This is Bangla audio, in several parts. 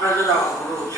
আমরা যারা অবরোধ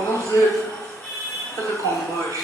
অনুজদের তাদের কম বয়স।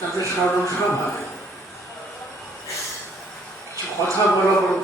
তাদের সর্বসভায় কিছু কথা বলা বড়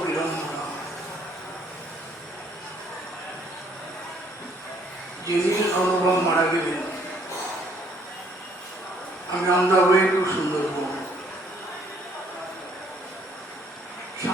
যেদিন মারা গেলেন, আমি আমরা ওয়ে টু সুন্দরবন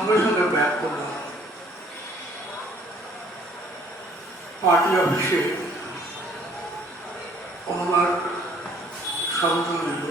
সঙ্গে সঙ্গে ব্যাক করলাম পার্টি অফিসে অনুবার শব্দ নিল।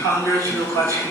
সঞ্জয় ছিল কাছে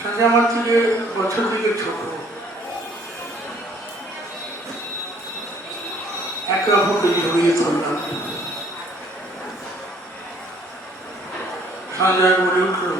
সঞ্জয় আমার থেকে বছর থেকে ছোট। একে অপরকে জড়িয়ে ধরলাম। উঠল,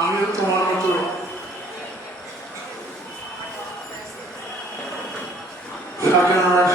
আমিও তোমার মতো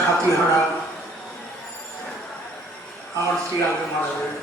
সাথী হারা আমার স্ত্রী আগে মারা যায়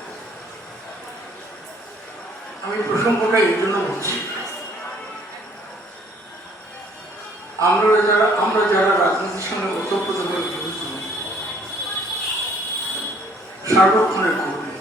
আমি প্রসঙ্গটা এই জন্য বলছি। আমরা যারা আমরা যারা রাজনীতির সঙ্গে ওতপ্রোতভাবে সার্বক্ষণের কর্মী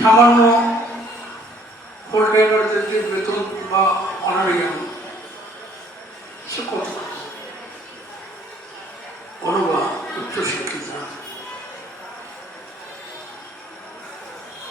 সামান্য যে বেতন বা অনারিয়াম সে কত অথবা উচ্চশিক্ষিত।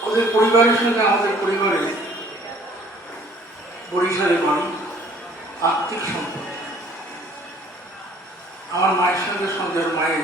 ওদের পরিবারের সঙ্গে আমাদের পরিবারে বরিশালে বাড়ি আর্থিক সম্পর্ক আমার মায়ের সঙ্গে সন্ধ্যার মায়ের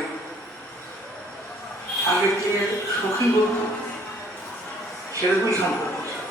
আগের দিনে সখী বলতো সেরকমই সম্পর্ক ছিল।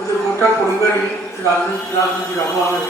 ওদের গোটা পরিবারই রাজনীতি রাজনীতির অভাবে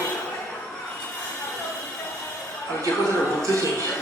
আমি যে কথাটা বলতে চাইছি,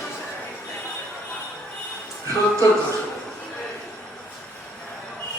সত্তর দশক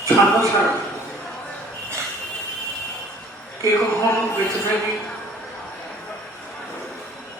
ছান্ন সারা কে কখন বেঁচে থাকি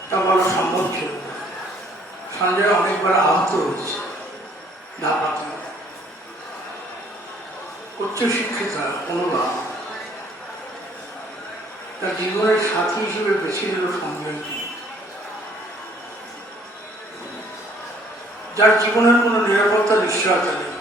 তা বলা। সঞ্জয় অনেকবার আহত হয়েছে। ধাপাতে উচ্চশিক্ষিতা অনুবাদ তার জীবনের সাথী হিসেবে বেছে নিল সঞ্জয়কে যার জীবনের কোনো নিরাপত্তা নিশ্চয়তা নেই।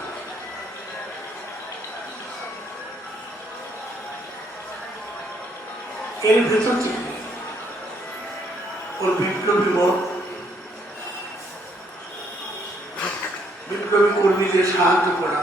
এর ভেতর থেকে ওর বিপ্লবী মত বিপ্লবী কর্মীদের সাহায্য করা,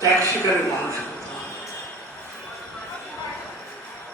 ত্যাগ শিকারের মানসিকতা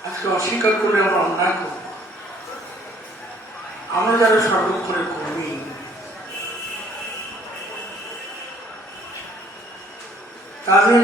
আজকে অস্বীকার করলে আমরা অন্যায় করব। আমরা যারা সর্বক্ষণের কর্মী, তাদের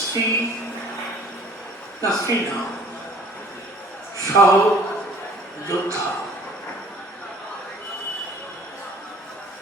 স্ত্রী না স্ত্রী না, সহ যোদ্ধা।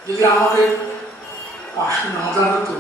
যদি আমাদের পাশে না দাঁড়াতো,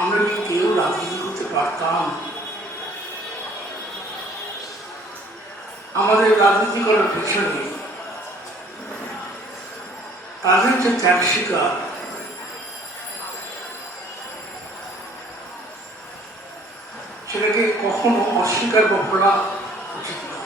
আমরা কি কেউ রাজনীতি করতে পারতাম? আমাদের রাজনীতি করার পেছনে তাদের যে ত্যাগ শিকার সেটাকে কখনো অস্বীকার বলা উচিত না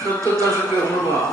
সত্তর দশকে অনুভব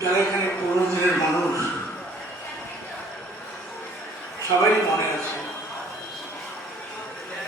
যারা এখানে পুরনো দিনের মানুষ সবারই মনে আছে।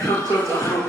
সত্তর দশক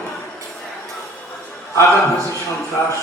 আদাবাসী সন্ত্রাস,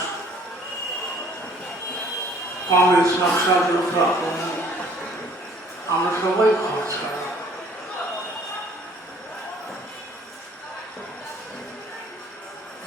কংগ্রেস নকশাদের উপর আক্রমণ, আমরা সবাই খরচ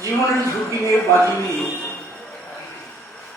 জীবনের ঝুঁকি নিয়ে, বাজি নিয়ে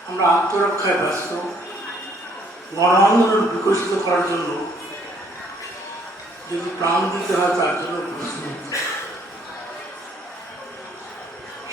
আমরা আত্মরক্ষায় ব্যস্ত গণ আন্দোলন বিকশিত করার জন্য যদি প্রাণ দিতে হয়, তার জন্য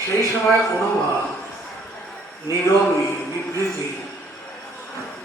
সেই সময় অনুভব নীরবী বিবৃতি,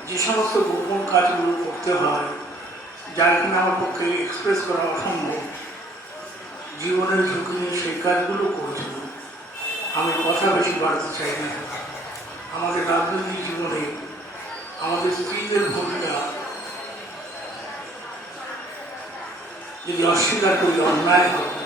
যে সমস্ত গোপন কাজগুলো করতে হয়, যার এখানে আমার পক্ষে এক্সপ্রেস করা অসম্ভব, জীবনের ঝুঁকি নিয়ে সেই কাজগুলো করেছিল। আমি কথা বেশি বাড়াতে চাই না আমাদের রাজনৈতিক জীবনে আমাদের স্ত্রীদের ভূমিকা যদি অস্বীকার করি, অন্যায় হবে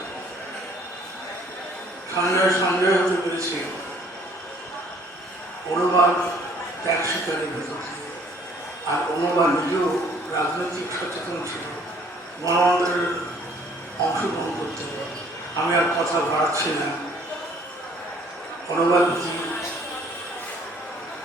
সঞ্জয় সঞ্জয় হতে পেরেছে। অনুবাদ ত্যাগ স্বীকারের ভেতর থেকে। আর অনুবাদ নিজেও রাজনৈতিক সচেতন ছিল। গণ আন্দোলনের অংশগ্রহণ করতে আমি আর কথা বাড়াচ্ছি না। অনুবাদ প্রতি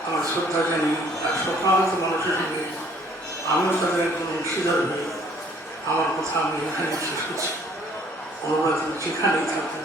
আমার শ্রদ্ধা জানি। আর স্বপ্নাহত মানুষের সঙ্গে আমিও তাদের একজন অংশীদার হয়ে আমার কথা আমি এখানে শেষ করছি। অনুবাদ যেখানেই থাকো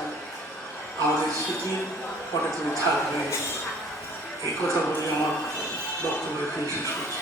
আমাদের স্মৃতি পরে তুমি থাকবে। এই কথা বলে আমার বক্তব্য এখানে শেষ করছি।